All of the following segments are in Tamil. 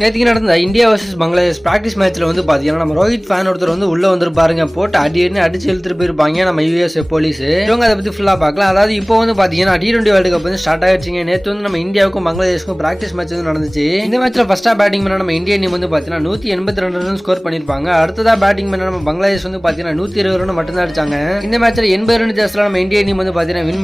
நேற்றுக்கு நடந்த இந்தியா வர்சஸ் பங்களாதேஷ் ப்ராக்டிஸ் மேட்ச்சில் வந்து பார்த்தீங்கன்னா நம்ம ரோஹித் ஃபேன் ஒருத்தர் வந்து உள்ளே வந்திருப்பாருங்க. போட்டு அடி அடி அடிச்சு இழுத்துட்டு போயிருப்பாங்க. நம்ம யூஎஸ்ஏ போலீஸ் இவங்க அதை பற்றி ஃபுல்லாக பார்க்கலாம். அதாவது இப்போ வந்து பார்த்தீங்கன்னா டி டுவெண்ட்டி வேர்ல்டு கப் வந்து ஸ்டார்ட் ஆகிடுச்சிங்க நேற்று வந்து நம்ம இந்தியாவுக்கும் பங்களாதேஷ்க்கும் ப்ராக்டிஸ் மேட்ச் வந்து நடந்துச்சு. இந்த மேட்ச்சில் ஃபஸ்ட்டாக பேட்டிங் பண்ண நம்ம இந்தியன் டீம் வந்து பார்த்தீங்கன்னா நூற்றி எண்பத்தி ரெண்டு ரன் ஸ்கோர் பண்ணிருப்பாங்க அடுத்ததாக பேட்டிங் பண்ண நம்ம பங்களாதேஷ் வந்து பார்த்தீங்கன்னா நூற்றி இருபது ரன் மட்டும் தான் அடிச்சாங்க. இந்த மேட்ச்சில் எண்பது ரன் ஜாஸ்தில நம்ம இந்தியன் டீம் வந்து பார்த்தீங்கன்னா வின்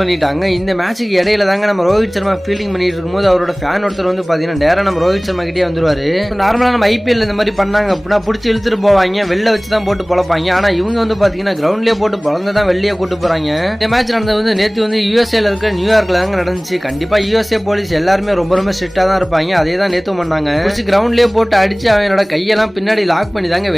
பண்ணிட்டாங்க. இந்த மேட்ச்சுக்கு இடையில தாங்க நம்ம ரோஹித் சர்மா ஃபீல்டிங் பண்ணிட்டு இருக்கும்போது அவரோட ஃபேன் ஒருத்தர் வந்து பார்த்தீங்கன்னா நேராக நம்ம ரோஹித் சர்மா கிட்டே வந்துருவார். நார்மலா நம்ம ஐபிஎல் இந்த மாதிரி பண்ணாங்க அப்படின்னா பிடிச்சி இழுத்துட்டு போவாங்க வெளில வச்சு தான் போட்டு பொழப்பாங்க. ஆனா இவங்க வந்து பாத்தீங்கன்னா கிரவுண்ட்லயே போட்டு பொழந்து தான் வெளியே கூட்டு போறாங்க. இந்த மேட்ச் நடந்தது வந்து நேத்து வந்து யூஎஸ்ஏல இருக்க நியூயார்க்கில் தாங்க நடந்துச்சு. கண்டிப்பா யூஎஸ்ஏ போலீஸ் எல்லாருமே ரொம்ப ரொம்ப ஸ்ட்ரிக்டாக தான் இருப்பாங்க. அதே தான் நேற்று பண்ணாங்க. பிடிச்சி கிரவுண்ட்லயே போட்டு அடிச்சு அவனோட கையெல்லாம் பின்னாடி லாக் பண்ணி தாங்க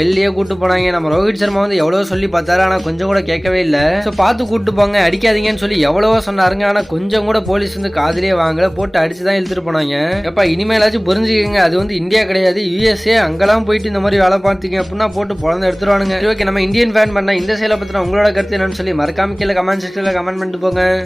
வெளியே கூட்டு போனாங்க. நம்ம ரோஹித் சர்மா வந்து எவ்வளவு சொல்லி பார்த்தாரு ஆனா கொஞ்சம் கூட கேட்கவே இல்லை. ஸோ பார்த்து கூட்டு போங்க அடிக்காதீங்கன்னு சொல்லி எவ்வளவோ சொன்னாருங்க. ஆனா கொஞ்சம் கூட போலீஸ் வந்து காதுலயே வாங்கல. போட்டு அடிச்சு தான் இழுத்துட்டு போனாங்க. எப்பா இனிமேலாச்சும் புரிஞ்சுக்கங்க. அது வந்து இந்தியா கிடையாது. யூஎஸ்ஏ அங்கெல்லாம் போயிட்டு இந்த மாதிரி வேலை பார்த்தீங்க அப்படின்னா போட்டு பொழந்து எடுத்துருவானுங்க. சரி, ஓகே நம்ம இந்தியன் ஃபேன் பண்ண இந்த சைடில் பற்றின உங்களோட கருத்து என்னன்னு சொல்லி மறக்காம கீழே கமெண்ட் செக்ஷனில் கமெண்ட் பண்ணிட்டு போங்க.